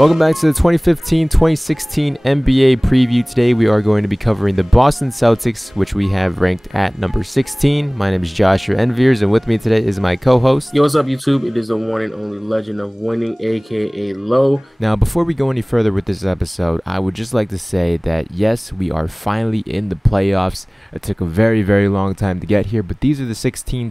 Welcome back to the 2015-2016 NBA preview. Today we are going to be covering the Boston Celtics, which we have ranked at number 16. My name is Joshua Envyerz, and with me today is my co-host. Yo, what's up, YouTube? It is the one and only legend of winning, aka Low. Now, before we go any further with this episode, I would just like to say that yes, we are finally in the playoffs. It took a very, very long time to get here, but these are the 16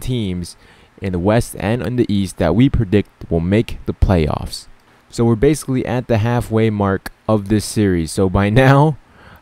teams in the West and in the East that we predict will make the playoffs. So we're basically at the halfway mark of this series. So by now,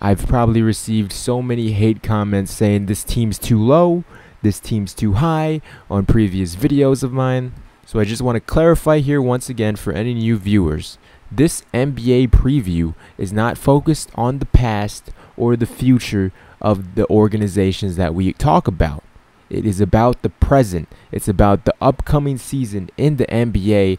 I've probably received so many hate comments saying this team's too low, this team's too high on previous videos of mine. So I just want to clarify here once again for any new viewers. This NBA preview is not focused on the past or the future of the organizations that we talk about. It is about the present. It's about the upcoming season in the NBA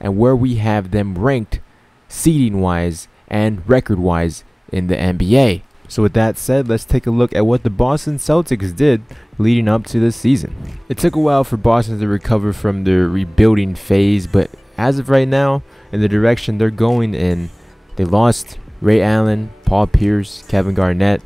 and where we have them ranked seeding wise and record wise in the NBA. So with that said, let's take a look at what the Boston Celtics did leading up to this season. It took a while for Boston to recover from their rebuilding phase, but as of right now, in the direction they're going in, they lost Ray Allen, Paul Pierce, Kevin Garnett,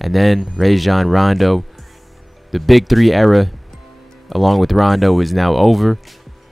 and then Rajon Rondo the Big Three era, along with Rondo, is now over,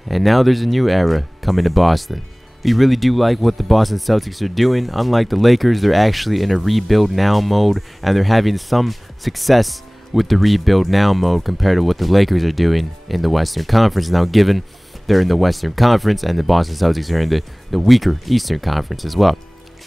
and now there's a new era coming to Boston. We really do like what the Boston Celtics are doing. Unlike the Lakers, they're actually in a rebuild now mode, and they're having some success with the rebuild now mode compared to what the Lakers are doing in the Western Conference. Now, given they're in the Western Conference and the Boston Celtics are in the, the weaker Eastern Conference as well.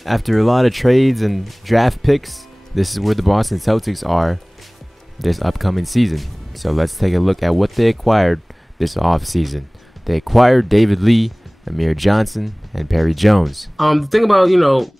After a lot of trades and draft picks, this is where the Boston Celtics are this upcoming season. So let's take a look at what they acquired this offseason. They acquired David Lee, Amir Johnson, and Perry Jones. Um, the thing about you know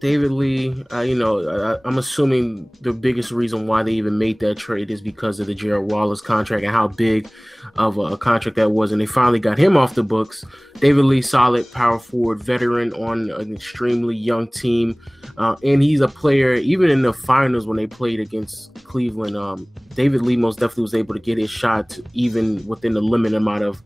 David Lee, uh, you know, I, am assuming the biggest reason why they even made that trade is because of the Gerald Wallace contract and how big of a, a, contract that was. And they finally got him off the books. David Lee, solid power forward veteran on an extremely young team. Uh, and he's a player, even in the finals when they played against Cleveland, um, David Lee most definitely was able to get his shot even within the limited amount of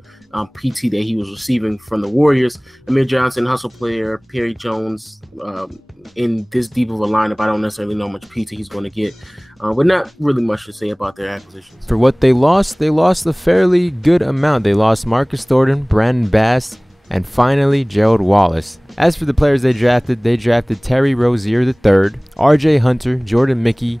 um, PT that he was receiving from the Warriors. Amir Johnson, hustle player, Perry Jones, um, in this deep of a lineup, I don't necessarily know how much PT he's going to get, uh, but not really much to say about their acquisitions. For what they lost, they lost a fairly good amount. They lost Marcus Thornton, Brandon Bass, and finally Gerald Wallace. As for the players they drafted, they drafted Terry Rozier III, R.J. Hunter, Jordan Mickey,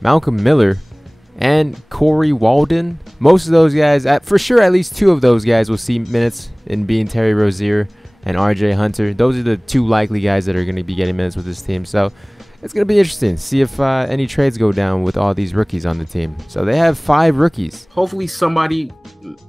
Malcolm Miller, and Corey Walden. Most of those guys, for sure, at least two of those guys will see minutes in being Terry Rozier and RJ Hunter. Those are the two likely guys that are going to be getting minutes with this team. So it's going to be interesting. See if uh, any trades go down with all these rookies on the team. So they have five rookies. Hopefully, somebody,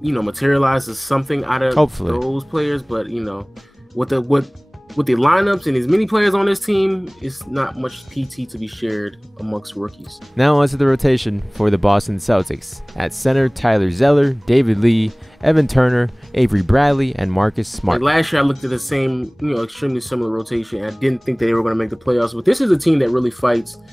you know, materializes something out of Hopefully. those players. But you know, with the what with the lineups and as many players on this team, it's not much PT to be shared amongst rookies. Now onto the rotation for the Boston Celtics. At center, Tyler Zeller, David Lee, Evan Turner, Avery Bradley, and Marcus Smart. Like last year, I looked at the same, you know, extremely similar rotation. I didn't think that they were going to make the playoffs, but this is a team that really fights,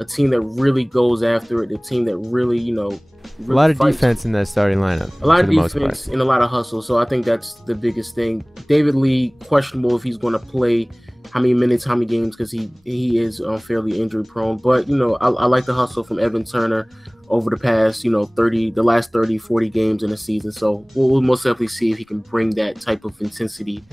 a team that really goes after it, a team that really, you know, a lot of fights. defense in that starting lineup. A lot of defense and a lot of hustle. So I think that's the biggest thing. David Lee, questionable if he's going to play how many minutes, how many games, because he he is um, fairly injury prone. But you know, I, I, like the hustle from Evan Turner over the past you know 30, the last 30, 40 games in the season. So we'll, we'll most definitely see if he can bring that type of intensity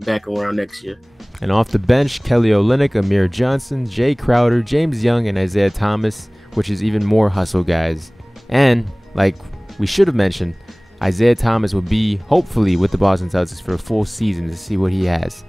back around next year. And off the bench, Kelly Olynyk, Amir Johnson, Jae Crowder, James Young, and Isaiah Thomas, which is even more hustle guys. And like we should have mentioned, Isaiah Thomas will be hopefully with the Boston Celtics for a full season to see what he has.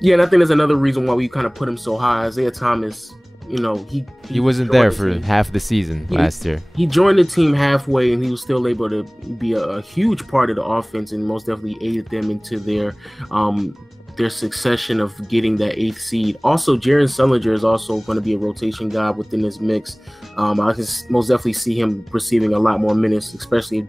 Yeah, and I think there's another reason why we kind of put him so high. Isaiah Thomas, you know, he he, he wasn't there for half the season he, last year. He joined the team halfway, and he was still able to be a, a huge part of the offense, and most definitely aided them into their um, their succession of getting that eighth seed. Also, Jared Sullinger is also going to be a rotation guy within this mix. Um, I can most definitely see him receiving a lot more minutes, especially if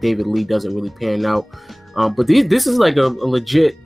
David Lee doesn't really pan out. Um, but this is like a, a legit,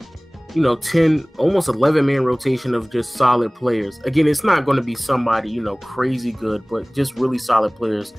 you know, 10, almost 11 man rotation of just solid players. Again, it's not going to be somebody, you know, crazy good, but just really solid players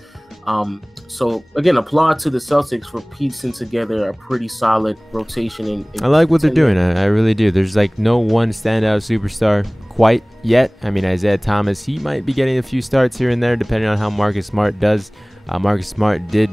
Um, so again, applaud to the Celtics for piecing together a pretty solid rotation. And, I like what they're doing. I, I, really do. There's like no one standout superstar quite yet. I mean, Isaiah Thomas, he might be getting a few starts here and there depending on how Marcus Smart does. Uh, Marcus Smart did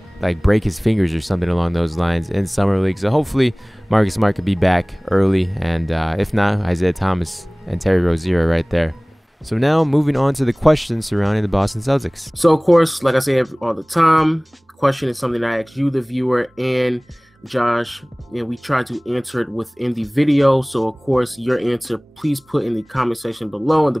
like break his fingers or something along those lines in summer league. So hopefully Marcus Smart could be back early, and uh, if not, Isaiah Thomas and Terry Rozier right there. So now moving on to the questions surrounding the Boston Celtics. So of course, like I say all the time, question is something I ask you, the viewer, and Josh, and we try to answer it within the video. So, of course, your answer, please put in the comment section below. And the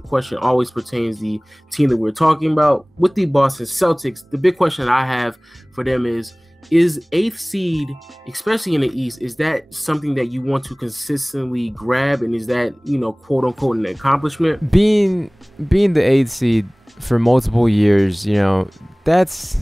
question always pertains the team that we're talking about. With the Boston Celtics, the big question I have for them is is eighth seed, especially in the East, is that something that you want to consistently grab? And is that, you know, quote unquote, an accomplishment? Being being the eighth seed for multiple years, you know, that's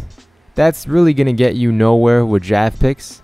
that's really gonna get you nowhere with draft picks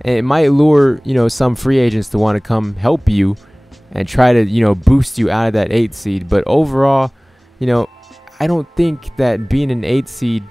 and it might lure you know some free agents to want to come help you and try to you know boost you out of that eighth seed. But overall, you know, I don't think that being an eighth seed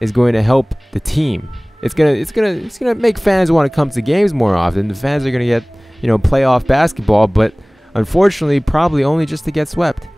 is going to help the team. It's gonna it's gonna it's gonna make fans want to come to games more often. The fans are gonna get you know playoff basketball, but unfortunately, probably only just to get swept.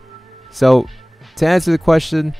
So to answer the question,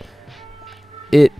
it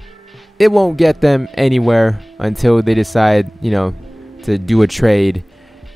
it won't get them anywhere until they decide you know to do a trade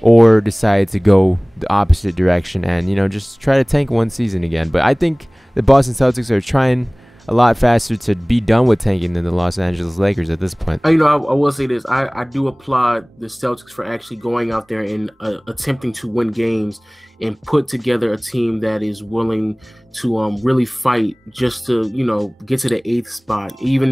or decide to go the opposite direction and you know just try to tank one season again. But I think the Boston Celtics are trying a lot faster to be done with tanking than the Los Angeles Lakers at this point. You know, I, I will say this: I, I do applaud the Celtics for actually going out there and uh, attempting to win games and put together a team that is willing to um really fight just to you know get to the eighth spot. Even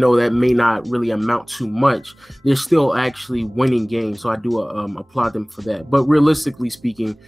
though that may not really amount to much, they're still actually winning games. So I do uh, um, applaud them for that. But realistically speaking,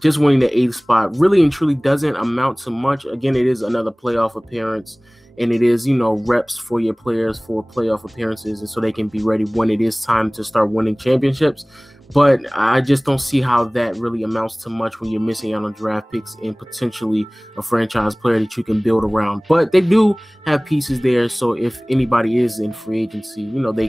just winning the eighth spot really and truly doesn't amount to much. Again, it is another playoff appearance and it is you know reps for your players for playoff appearances and so they can be ready when it is time to start winning championships but i just don't see how that really amounts to much when you're missing out on draft picks and potentially a franchise player that you can build around but they do have pieces there so if anybody is in free agency you know they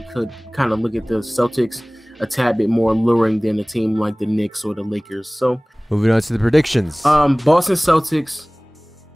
could kind of look at the celtics a tad bit more alluring than a team like the Knicks or the Lakers. So moving on to the predictions. Um, Boston Celtics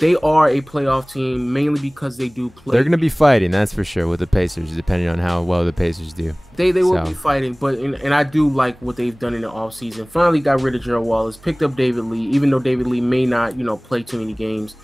they are a playoff team mainly because they do play. They're going to be fighting, that's for sure, with the Pacers, depending on how well the Pacers do. They they will be fighting, but and, and, I do like what they've done in the offseason. Finally got rid of Gerald Wallace, picked up David Lee, even though David Lee may not, you know, play too many games.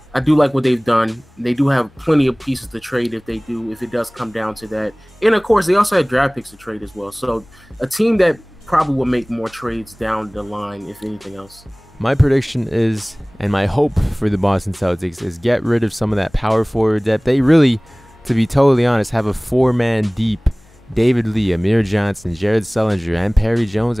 I do like what they've done. They do have plenty of pieces to trade if they do, if it does come down to that. And of course, they also have draft picks to trade as well. So a team that probably will make more trades down the line, if anything else. My prediction is, and my hope for the Boston Celtics is get rid of some of that power forward depth. They really, to be totally honest, have a four man deep David Lee, Amir Johnson, Jared Sullinger, and Perry Jones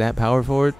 at power forward.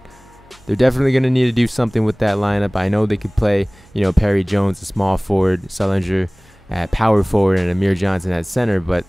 They're definitely going to need to do something with that lineup. I know they could play, you know, Perry Jones, a small forward, Sullinger at power forward, and Amir Johnson at center, but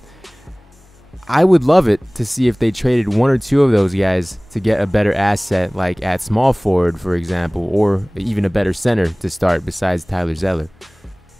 I would love it to see if they traded one or two of those guys to get a better asset, like at small forward, for example, or even a better center to start besides Tyler Zeller.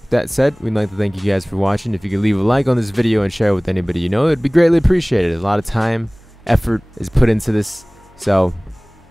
That said, we'd like to thank you guys for watching. If you could leave a like on this video and share it with anybody you know, it'd be greatly appreciated. A lot of time, effort is put into this, so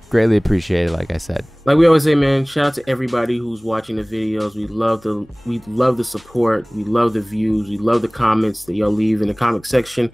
greatly appreciated. Like I said, like we always say, man. Shout out to everybody who's watching the videos. We love the we love the support. We love the views. We love the comments that y'all leave in the comment section.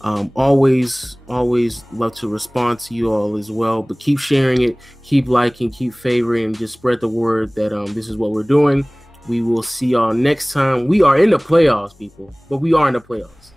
Um, always, always love to respond to you all as well. But keep sharing it, keep liking, keep favoring, just spread the word that um, this is what we're doing. We will see y'all next time. We are in the playoffs, people, but we are in the playoffs.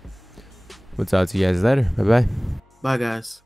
We'll talk to you guys later. Bye bye. Bye, guys.